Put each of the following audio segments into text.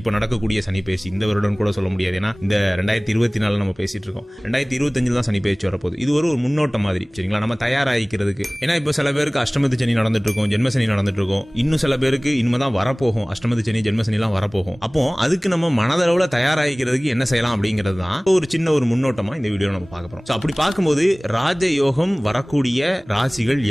இப்போ நடக்கக்கூடிய சனி பேசி இந்த வருடம் கூட சொல்ல முடியாது. ஏன்னா இந்த ரெண்டாயிரத்தி இருபத்தி நாலு நம்ம பேசிட்டு இருக்கோம். ரெண்டாயிரத்தி இருபத்தஞ்சில் தான் சனி பேச்சு வரப்போகுது. இது ஒரு ஒரு முன்னோட்டம் மாதிரி சரிங்களா? நம்ம தயாராகிக்கிறதுக்கு. ஏன்னா இப்போ சில பேருக்கு அஷ்டமத்து சனி நடந்துட்டு இருக்கும் ஜென்ம சனி நடந்துட்டு இருக்கும். இன்னும் சில பேருக்கு இனிமே தான் வரப்போகும். அஷ்டமத்து சனி ஜென்ம சனிலாம் வரப்போகும். அப்போ அதுக்கு நம்ம மனதளவில் தயாராகிக்கிறதுக்கு என்ன செய்யலாம் அப்படிங்கிறது தான் ஒரு சின்ன ஒரு முன்னோட்டமா இந்த வீடியோ நம்ம பார்க்க போறோம். அப்படி பார்க்கும்போது ராஜ யோகம் வரக்கூடிய ராசிகள்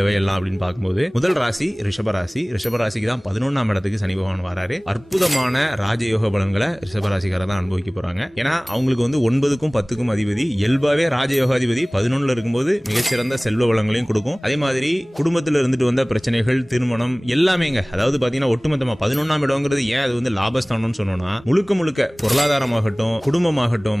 எவையெல்லாம் அப்படின்னு பார்க்கும்போது முதல் ராசி ரிஷபராசி ரிஷபராசிக்கு தான் பதினொன்னாம் இடத்துக்கு சனி பகவான் வராரு. அற்புதமான ராஜயோக பலன்களை ரிஷபராசிக்காரர் தான் அனுபவிக்க போறாங்க. ஏன்னா அவங்களுக்கு வந்து ஒன்பதுக்கும் பத்துக்கும் அதிபதி இயல்பாவே ராஜயோகாதிபதி பதினொன்னுல இருக்கும்போது மிகச்சிறந்த செல்வ வளங்களையும் கொடுக்கும். அதே மாதிரி குடும்பத்துல இருந்துட்டு வந்த பிரச்சனைகள் திருமணம் எல்லாமேங்க. அதாவது பாத்தீங்கன்னா ஒட்டுமொத்தமா பதினொன்னாம் இடங்கிறது ஏன் அது வந்து லாபஸ்தானம்னு சொன்னோம்னா முழுக்க முழுக்க பொருளாதாரமாகட்டும் குடும்பமாகட்டும்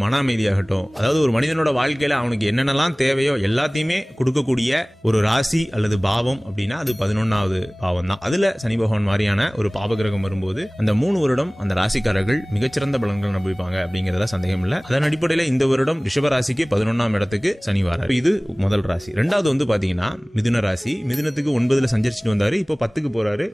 மன அமைதியாகட்டும் அதாவது ஒரு மனிதனோட வாழ்க்கையில அவனுக்கு என்னென்னலாம் தேவையோ எல்லாத்தையுமே கொடுக்கக்கூடிய ஒரு ராசி அல்லது பாவம் அப்படின்னா அது பதினொன்னாவது பாவம் தான் அதுல சனி பகவான் மாதிரியான ஒரு பாபகிரகம் வரும்போது அந்த மூணு வருடம் அந்த ராசிக்காரர்கள் மிகச்சிறந்த பலன்கள் அனுபவிப்பாங்க அப்படிங்கறதுல சந்தேகம் இல்ல. அதன் அடிப்படையில இந்த வருடம் ரிஷப ராசிக்கு பதினொன்னாம் இடத்துக்கு சனி இது முதல் ராசி. ரெண்டாவது வந்து பாத்தீங்கன்னா மிதுன ராசி. மிதுனத்துக்கு ஒன்பதுல சஞ்சரிச்சுட்டு வந்தாரு. இப்போ பத்துக்கு போறாரு.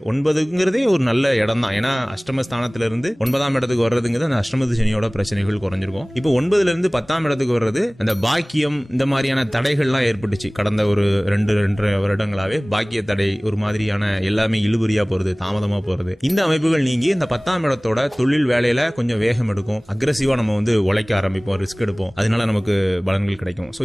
ஒன்பதுங்கிறதே ஒரு நல்ல இடம் தான் ஏன்னா அஷ்டம ஸ்தானத்துல இருந்து ஒன்பதாம் இடத்துக்கு வர்றதுங்கிறது அந்த அஷ்டமத்து சனியோட பிரச்சனைகள் குறைஞ்சிருக்கும். இப்போ ஒன்பதுல இருந்து பத்தாம் இடத்துக்கு வர்றது அந்த பாக்கியம் இந்த மாதிரியான தடைகள்லாம் ஏற்பட்டுச்சு. கடந்த ஒரு ரெண்டு ரெண்டரை வருடங்களாவே பாக்கிய தடை ஒரு மாதிரியான எல்லாமே இழுபறியா போறது தாமதமா போறது. இந்த அமைப்புகள் நீங்கி இந்த பத்தாம் இடத்தோட தொழில் வேலையில கொஞ்சம் வேகம் எடுக்கும். அக்ரஸிவா நம்ம வந்து உழைக்க ஆரம்பிப்போம் ரிஸ்க் எடுப்போம். அதனால நமக்கு பலன்கள் கிடைக்கும். ஸோ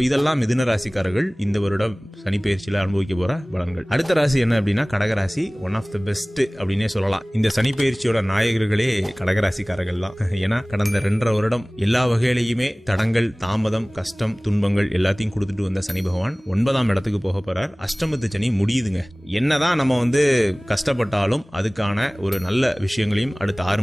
இதெல்லாம் மிதுன ராசிக்காரர்கள் இந்த வருடம் சனி பயிற்சியில அனுபவிக்க போற பலன்கள். அடுத்த ராசி என்ன அப்படின்னா கடகராசி ஒன் ஆஃப் த பெஸ்ட் அப்படின்னே சொல்லலாம். இந்த சனி பயிற்சியோட நாயகர்களே கடகராசிக்காரர்கள் தான். ஏன்னா கடந்த ரெண்டரை வருடம் எல்லா வகையிலையுமே தடங்கள் தாமதம் கஷ்டம் துன்பங்கள் எல்லாத்தையும் கொடுத்துட்டு வந்த சனி பகவான் ஒன்பதாம் இடத்துக்கு போக போறார். அஷ்டமத்து சனி முடியுதுங்க. என்னதான் நம்ம வந்து கஷ்டப்பட்டாலும் அதுக்கான ஒரு நல்ல விஷயங்களையும் அடுத்த ஆறு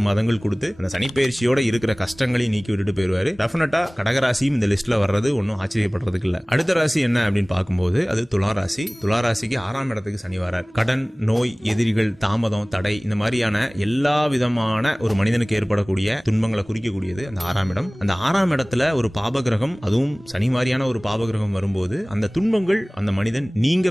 மாதங்கள் கொடுத்து அந்த சனி பயிற்சியோட இருக்கிற கஷ்டங்களையும் நீக்கி விட்டுட்டு போயிருவாரு டெஃபினட்டா கடகராசியும் இந்த லிஸ்ட்ல வர்றது ஒன்றும் ஆச்சரியப்படுறதுக்கு இல்ல. அடுத்த ராசி என்ன அப்படின்னு பார்க்கும்போது அது துலா ராசி. துலா ராசிக்கு ஆறாம் இடத்துக்கு சனி வரார். கடன் நோய் எதிரிகள் தாமதம் தடை இந்த மாதிரியான எல்லா விதமான ஒரு மனிதனுக்கு ஏற்படக்கூடிய துன்பங்களை குறிக்கக்கூடியது அந்த ஆறாம் இடம். அந்த ஆறாம் இடத்துல ஒரு பாபகிரகம் அதுவும் சனி மாதிரியான ஒரு பாபகிரகம் வரும்போது அந்த துன்பங்கள் அந்த மனிதன் நீங்க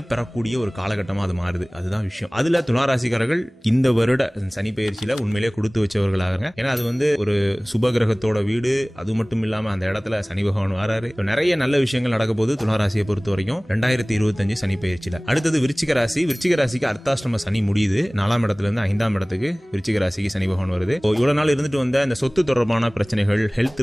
பெறக்கூடிய ஒரு காலகட்டமா அது மாறுது. அதுதான் விஷயம். அதுல துளாராசிக்காரர்கள் இந்த வருட சனி பயிற்சியில உண்மையிலேயே கொடுத்து வச்சவர்களாக ஏன்னா அது வந்து ஒரு சுபகிரகத்தோட வீடு. அது மட்டும் இல்லாம அந்த இடத்துல சனி பகவான் வராரு. நிறைய நல்ல விஷயங்கள் நடக்க போது துளாராசியை பொறுத்த வரைக்கும். ரெண்டாயிரத்தி இருபத்தஞ்சு சனி பயிற்சியில. அடுத்தது விருச்சிக ராசி. விருச்சிக ராசிக்கு அர்த்தாஷ்டம சனி முடியுது. நாலாம் இடத்துல இருந்து ஐந்தாம் இடத்துக்கு விருச்சிக ராசிக்கு சனி பகவான் வருது. இவ்வளோ இவ்வளவு நாள் இருந்துட்டு வந்த இந்த சொத்து தொடர்பான பிரச்சனைகள் ஹெல்த்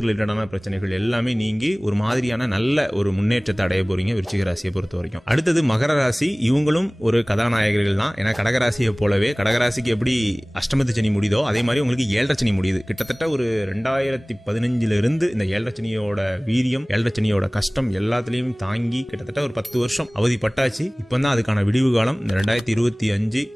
ரிலேட்டடான பிரச்சனைகள் எல்லாமே நீங்கி ஒரு மாதிரியான நல்ல ஒரு முன்னேற்றத்தை அடைய போறீங்க விருச்சிக ராசியை பொறுத்த வரைக்கும். அடுத்தது மகர ராசி. இவங்களும் ஒரு கதாநாயகர்கள் தான். ஏன்னா கடகராசியை போலவே கடகராசிக்கு எப்படி அஷ்டமத்து சனி முடியுதோ அதே மாதிரி உங்களுக்கு ஏழரை சனி முடியுது. கிட்டத்தட்ட ஒரு ரெண்டாயிரத்தி பதினஞ்சுல இருந்து இந்த ஏழரச்சனியோட வீரியம் ஏழரச்சனியோட கஷ்டம் எல்லாத்துலயும் தாங்கி கிட்டத்தட்ட ஒரு பத்து வருஷம் அவதிப்பட்டாச்சு. இப்போ தான் அதுக்கான விடிவு காலம். இந்த ரெண்டாயிரத்தி இருபத்தி அஞ்சு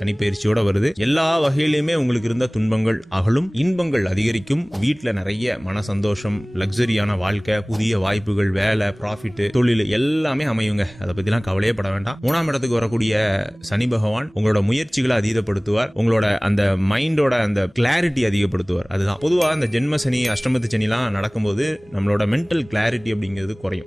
சனிப்பயிற்சியோட வருது. எல்லா வகையிலுமே உங்களுக்கு இருந்த துன்பங்கள் அகலும். இன்பங்கள் அதிகரிக்கும். வீட்டுல நிறைய மன சந்தோஷம் லக்ஸரியான வாழ்க்கை புதிய வாய்ப்புகள் வேலை ப்ராஃபிட் தொழில் எல்லாமே அமையுங்க. அதை பற்றிலாம் கவலையே பட வேண்டாம். மூணாம் இடத்துக்கு வரக்கூடிய சனி பகவான் உங்களோட முயற்சிகளை அதீதப்படுத்துவார். உங்களோட அந்த மைண்டோட அந்த கிளாரிட்டி அதிகப்படுத்துவார். அதுதான். பொதுவாக அந்த ஜென்ம சனி அஷ்டமத்து சனிலாம் நடக்கும்போது நம்மளோட மென்டல் கிளாரிட்டி அப்படிங்கிறது குறையும்.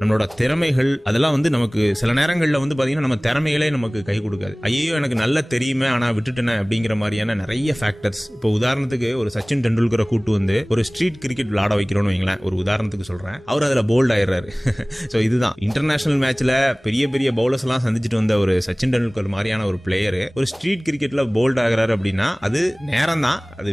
நம்மளோட திறமைகள் அதெல்லாம் வந்து நமக்கு சில நேரங்களில் வந்து பார்த்தீங்கன்னா நம்ம திறமைகளே நமக்கு கை கொடுக்காது. ஐயோ எனக்கு நல்ல தெரியுமே ஆனால் விட்டுட்டேனே அப்படிங்கிற மாதிரியான நிறைய ஃபேக்டர்ஸ் இப்போ உதாரணத்துக்கு ஒரு சச்சின் டெண்டுல்கரை கூட்டு வந்து ஒரு ஸ்ட்ரீட் கிரிக்கெட் விளாட வைக்கிறோன்னு வைங்களேன். ஒரு உதாரணத்துக்கு சொல்கிறேன் அவர் அதில் போல்ட் ஆயிடுறாரு. ஸோ இதுதான். இன்டர்நேஷனல் மேட்ச்சில் பெரிய பெரிய பவுலர்ஸ் எல்லாம் சந்திச்சுட்டு வந்த ஒரு சச்சின் டெண்டுல்கர் மாதிரியான ஒரு பிளேயர் ஒரு ஸ்ட்ரீட் கிரிக்கெட்டில் போல்ட் ஆகிறாரு அப்படின்னா அது நேரம் தான் அது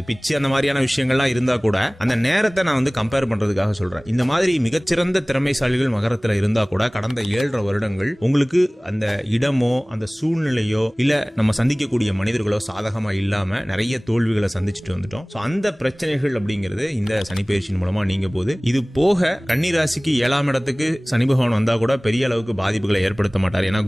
பிச்சு அந்த மாதிரியான விஷயங்கள்லாம் இருந்தால் கூட அந்த நேரத்தை நான் வந்து கம்பேர் பண்றதுக்காக சொல்றேன். இந்த மாதிரி மிகச்சிறந்த திறமைசாலிகள் மகரத்தில் இருந்தா கூட கடந்த ஏழரை வருடங்கள் உங்களுக்கு அந்த இடமோ அந்த சூழ்நிலையோ இல்லை நம்ம சந்திக்கக்கூடிய மனிதர்களோ சாதகமா இல்லாமல் நிறைய தோல்விகளை சந்திச்சுட்டு வந்துட்டோம். ஸோ அந்த பிரச்சனைகள் அப்படிங்கிறது இந்த சனிப்பயிற்சியின் மூலமாக நீங்க போகுது. இது போக கன்னிராசிக்கு ஏழாம் இடத்துக்கு சனி பகவான் வந்தால் கூட பெரிய அளவுக்கு பாதிப்புகளை ஏற்படுத்த மாட்டார். ஏன்னா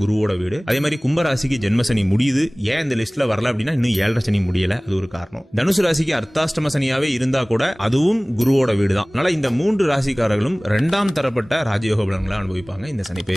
குருவோட வீடு. அதே மாதிரி கும்பராசிக்கு ஜென்ம சனி முடியுது. ஏன் இந்த லிஸ்ட்டில் வரல அப்படின்னா இன்னும் ஏழரை சனி முடியலை. அது ஒரு காரணம். தனுசு ராசிக்கு அர்த்தாஷ்டம சனியாகவே இருந்து இருந்தா கூட அதுவும் குருவோட வீடு தான் அதனால இந்த மூன்று ராசிக்காரர்களும் இரண்டாம் தரப்பட்ட ராஜயோக பலன்களை அனுபவிப்பாங்க இந்த சனி பேச்சு.